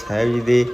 ਸਾਹਿਬ ਜੀ ਦੇ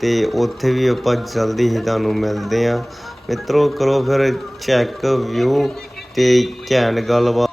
ਤੇ ਉੱਥੇ ਵੀ ਆਪਾਂ ਜਲਦੀ ਹੀ ਤੁਹਾਨੂੰ ਮਿਲਦੇ ਆ ਮਿੱਤਰੋ, ਕਰੋ ਫਿਰ ਚੈੱਕ ਵਿਊ ਤੇ ਘੈਂਟ ਗੱਲਬਾਤ।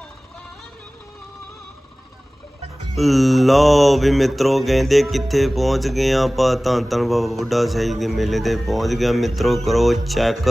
ਲਓ ਵੀ ਮਿੱਤਰੋ, ਕਹਿੰਦੇ ਕਿੱਥੇ ਪਹੁੰਚ ਗਏ ਆ ਆਪਾਂ? ਤਾਂ ਧੰਨ ਬਾਬਾ ਬੁੱਢਾ ਸਾਹਿਬ ਦੇ ਮੇਲੇ ਤੇ ਪਹੁੰਚ ਗਿਆ ਮਿੱਤਰੋ, ਕਰੋ ਚੈੱਕ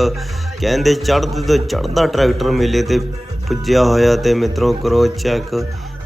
ਕਹਿੰਦੇ ਚੜ੍ਹਦੇ ਤੋਂ ਚੜ੍ਹਦਾ ਟਰੈਕਟਰ ਮੇਲੇ ਤੇ ਪੁੱਜਿਆ ਹੋਇਆ ਤੇ ਮਿੱਤਰੋ, ਕਰੋ ਚੈੱਕ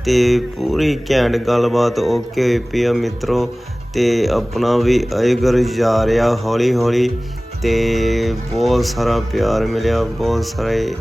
ਤੇ ਪੂਰੀ ਘੈਂਟ ਗੱਲਬਾਤ ਓਕੇ ਹੋਈ ਪਈ ਆ। ਮਿੱਤਰੋ ਅਤੇ ਆਪਣਾ ਵੀ ਅਇਗਰ ਜਾ ਰਿਹਾ ਹੌਲੀ ਹੌਲੀ ਅਤੇ ਬਹੁਤ ਸਾਰਾ ਪਿਆਰ ਮਿਲਿਆ, ਬਹੁਤ ਸਾਰੇ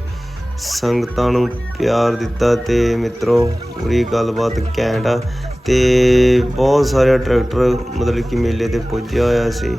ਸੰਗਤਾਂ ਨੂੰ ਪਿਆਰ ਦਿੱਤਾ ਤੇ ਮਿੱਤਰੋ, ਪੂਰੀ ਗੱਲਬਾਤ ਘੈਂਟ ਆ ਤੇ ਬਹੁਤ ਸਾਰੇ ਟਰੈਕਟਰ ਮਤਲਬ ਕਿ ਮੇਲੇ ਤੇ ਪੁੱਜਿਆ ਹੋਇਆ ਸੀ,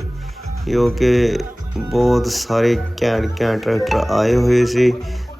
ਜੋ ਕਿ ਬਹੁਤ ਸਾਰੇ ਘੈਂਟ ਘੈਂਟ ਟਰੈਕਟਰ ਆਏ ਹੋਏ ਸੀ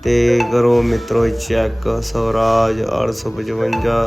ਤੇ ਕਰੋ ਮਿੱਤਰੋ ਚੈੱਕ ਸਵਰਾਜ 855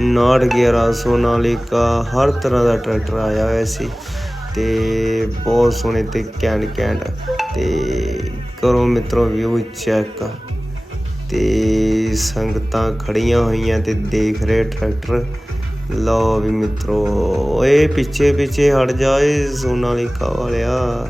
911 ਸੋਨਾਲੀਕਾ ਹਰ ਤਰ੍ਹਾਂ ਦਾ ਟਰੈਕਟਰ ਆਇਆ ਹੋਇਆ ਸੀ ਤੇ ਬਹੁਤ ਸੋਹਣੇ ਤੇ ਘੈਂਟ ਘੈਂਟ ਤੇ ਕਰੋ ਮਿੱਤਰੋ ਵਿਊ ਚੈੱਕ ਤੇ ਸੰਗਤਾਂ ਖੜੀਆਂ ਹੋਈਆਂ ਤੇ ਦੇਖ ਰਹੇ ਟਰੈਕਟਰ। ਲਓ ਵੀ ਮਿੱਤਰੋ, ਓਏ ਪਿੱਛੇ ਪਿੱਛੇ ਹਟ ਜਾਏ ਏ ਸੋਨਾਲੀਕਾ ਵਾਲਿਆ।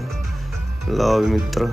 ਲਓ ਵੀ ਮਿੱਤਰ,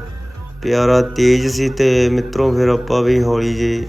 ਪਿਆਰਾ ਤੇਜ ਸੀ ਤੇ ਮਿੱਤਰੋ ਫਿਰ ਆਪਾਂ ਵੀ ਹੌਲੀ ਜੇ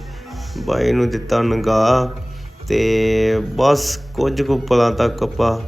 ਬਾਈ ਨੂੰ ਦਿੱਤਾ ਨਗਾ ਤੇ ਬਸ ਕੁਝ ਕੁ ਪਲਾਂ ਤੱਕ ਆਪਾਂ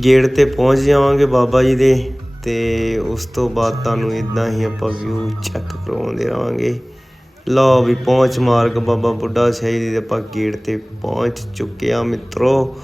ਗੇਟ ਤੇ ਪਹੁੰਚ ਜਾਵਾਂਗੇ ਬਾਬਾ ਜੀ ਦੇ ਤੇ ਉਸ ਤੋਂ ਬਾਅਦ ਤੁਹਾਨੂੰ ਇਦਾਂ ਹੀ ਆਪਾਂ ਵਿਊ ਚੈੱਕ ਕਰਵਾਉਂਦੇ ਰਵਾਂਗੇ ਲਓ ਵੀ ਪਹੁੰਚ ਮਾਰਗ ਬਾਬਾ ਬੁੱਢਾ ਸਾਹਿਬ ਜੀ ਦੇ ਆਪਾਂ ਗੇਟ ਤੇ ਪਹੁੰਚ ਚੁੱਕੇ ਆ ਮਿੱਤਰੋ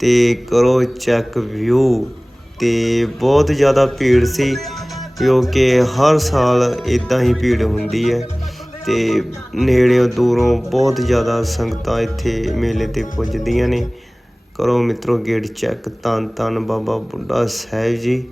ਤੇ ਕਰੋ ਚੈੱਕ ਵਿਊ ਤੇ ਬਹੁਤ ਜ਼ਿਆਦਾ ਭੀੜ ਸੀ ਕਿਉਂਕਿ ਹਰ ਸਾਲ ਇਦਾਂ ਹੀ ਭੀੜ ਹੁੰਦੀ ਹੈ। ਤੇ ਨੇੜਿਓਂ ਦੂਰੋਂ ਬਹੁਤ ਜ਼ਿਆਦਾ ਸੰਗਤਾਂ ਇੱਥੇ ਮੇਲੇ ਤੇ ਪੁੱਜਦੀਆਂ ਨੇ। ਕਰੋ ਮਿੱਤਰੋ ਗੇਟ ਚੈੱਕ ਧੰਨ ਧੰਨ ਬਾਬਾ ਬੁੱਢਾ ਸਾਹਿਬ ਜੀ।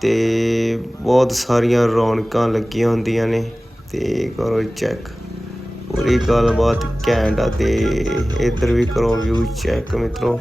ਤੇ ਬਹੁਤ ਸਾਰੀਆਂ ਰੌਣਕਾਂ ਲੱਗੀਆਂ ਹੁੰਦੀਆਂ ਨੇ। ਤੇ ਕਰੋ ਚੈੱਕ ਪੂਰੀ ਗੱਲਬਾਤ ਘੈਂਟ ਆ ਤੇ ਇੱਧਰ ਵੀ ਕਰੋ ਵਿਊ ਚੈੱਕ ਮਿੱਤਰੋ।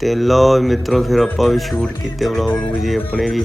ਤੇ ਲਓ ਮਿੱਤਰੋ, ਫਿਰ ਆਪਾਂ ਵੀ ਸ਼ੂਟ ਕੀਤੇ ਵਲੌਗ ਨੂੰ ਜੀ ਆਪਣੇ ਵੀ।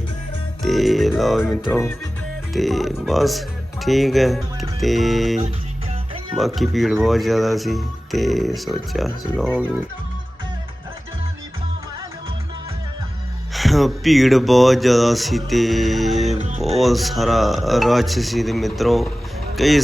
ਤੇ ਲਓ ਮਿੱਤਰੋ। ਤੇ ਬਸ। ਠੀਕ ਹੈ ਤੇ ਬਾਕੀ ਭੀੜ ਬਹੁਤ ਜ਼ਿਆਦਾ ਸੀ ਤੇ ਸੋਚਿਆ ਲਓ ਭੀੜ ਬਹੁਤ ਜ਼ਿਆਦਾ ਸੀ ਤੇ ਬਹੁਤ ਸਾਰਾ ਰਸ਼ ਸੀ ਤੇ ਮਿੱਤਰੋ, ਕਈ